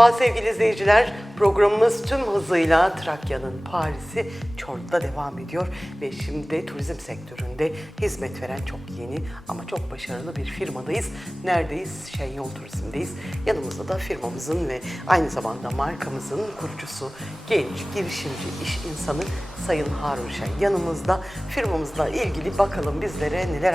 Merhaba sevgili izleyiciler. Programımız tüm hızıyla Trakya'nın Paris'i Çorlu'da devam ediyor. Ve şimdi turizm sektöründe hizmet veren çok yeni ama çok başarılı bir firmadayız. Neredeyiz? Şenyol Turizm'deyiz. Yanımızda da firmamızın ve aynı zamanda markamızın kurucusu, genç, girişimci, iş insanı Sayın Harun Şen. Yanımızda firmamızla ilgili bakalım bizlere neler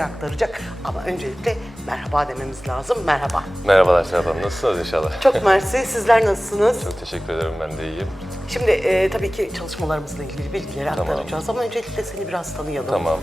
aktaracak. Ama öncelikle merhaba dememiz lazım. Merhaba. Merhabalar Serap Hanım, nasılsınız inşallah? Çok mersi. Sizler nasılsınız? Çok teşekkür ederim, ben de iyiyim. Şimdi e, tabii ki çalışmalarımızla ilgili bilgileri Tamam. aktaracağız ama öncelikle seni biraz tanıyalım. Tamam.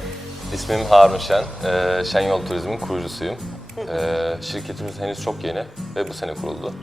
İsmim Harun Şen, ee, Şen Yol Turizm'in kurucusuyum. Ee, şirketimiz henüz çok yeni ve bu sene kuruldu.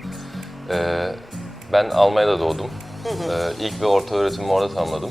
Ee, ben Almanya'da doğdum. Ee, ilk ve orta öğretimimi orada tamamladım.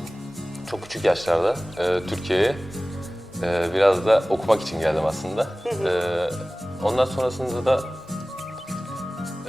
Çok küçük yaşlarda e, Türkiye'ye e, biraz da okumak için geldim aslında. Ee, ondan sonrasında da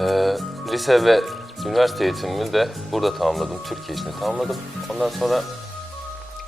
Ee, lise ve üniversite eğitimimi de burada tamamladım. Türkiye içinde tamamladım. Ondan sonra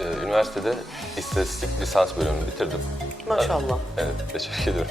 e, üniversitede istatistik lisans bölümünü bitirdim. Maşallah. Evet, teşekkür ediyorum.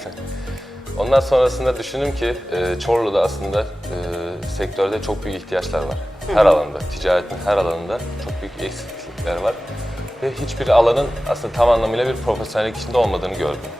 Ondan sonrasında düşündüm ki e, Çorlu'da aslında e, sektörde çok büyük ihtiyaçlar var. Her alanda, ticaretin her alanında çok büyük eksiklikler var. Ve hiçbir alanın aslında tam anlamıyla bir profesyonellik içinde olmadığını gördüm.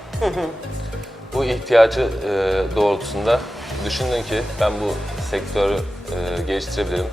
Bu ihtiyacı e, doğrultusunda düşündüm ki ben bu sektörü e, geliştirebilirim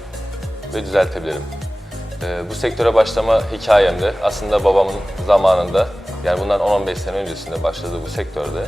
ve düzeltebilirim. E, bu sektöre başlama hikayemde aslında babamın zamanında yani bundan 10-15 sene öncesinde başladığı bu sektörde.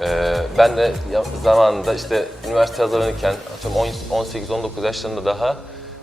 E, ben de ya- zamanında işte üniversite hazırlanırken atıyorum 18-19 yaşlarında daha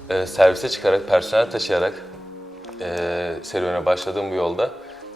e, servise çıkarak, personel taşıyarak e, serüvene başladığım bu yolda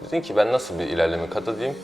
dedim ki ben nasıl bir ilerleme kat edeyim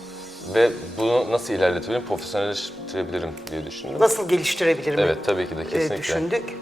ve bunu nasıl ilerletebilirim, profesyonelleştirebilirim diye düşündüm. Nasıl geliştirebilirim? Evet tabii ki de e, kesinlikle. düşündük.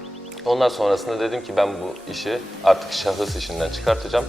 Ondan sonrasında dedim ki ben bu işi artık şahıs işinden çıkartacağım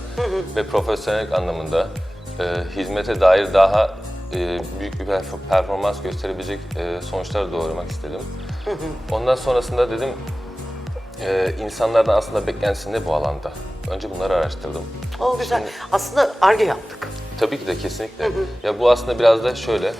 ve profesyonellik anlamında e, hizmete dair daha e, büyük bir perf- performans gösterebilecek e, sonuçlar doğurmak istedim. Ondan sonrasında dedim e, insanlardan aslında beklentisi ne bu alanda? Önce bunları araştırdım. O güzel. Aslında ARGE yaptık. Tabii ki de kesinlikle. Ya bu aslında biraz da şöyle, e,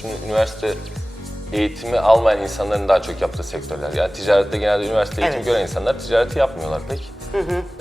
şimdi üniversite eğitimi almayan insanların daha çok yaptığı sektörler. Yani ticarette genelde üniversite eğitimi Evet. gören insanlar ticareti yapmıyorlar pek.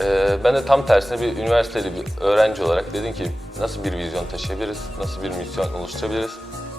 E, ben de tam tersine bir üniversiteli bir öğrenci olarak dedim ki nasıl bir vizyon taşıyabiliriz, nasıl bir misyon oluşturabiliriz?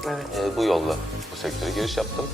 Evet. E, bu yolla bu sektöre giriş yaptım.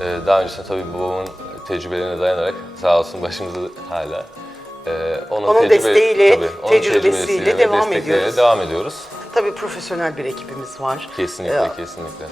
E, daha öncesinde tabii babamın tecrübelerine dayanarak sağ olsun başımızda hala. E, Onun desteğiyle, tecrübesiyle ve devam destekleriyle ediyoruz. devam ediyoruz. Tabii profesyonel bir ekibimiz var. Kesinlikle, Ee, kesinlikle.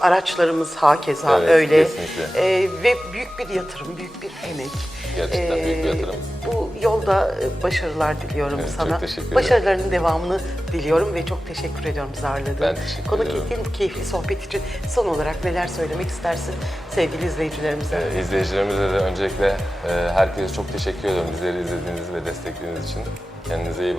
Araçlarımız hakeza Evet, öyle. kesinlikle. Ee, ve büyük bir yatırım, büyük bir emek. Gerçekten büyük bir yatırım. Bu yolda e, başarılar diliyorum Evet, sana. çok teşekkür ederim. Başarılarının devamını diliyorum ve çok teşekkür ediyorum bizi ağırladığın. Ben teşekkür Konuk ediyorum. ettiğin bu keyifli sohbet için son olarak neler söylemek istersin sevgili izleyicilerimize? Ee, izleyicilerimize de öncelikle e, herkese çok teşekkür ediyorum bizleri izlediğiniz ve desteklediğiniz için. Kendinize iyi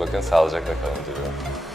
bakın, sağlıcakla kalın diliyorum.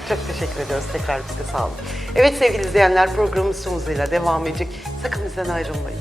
Çok teşekkür ediyoruz. Tekrar biz de sağ olun. Evet sevgili izleyenler programımız tüm hızıyla devam edecek. Sakın bizden ayrılmayın.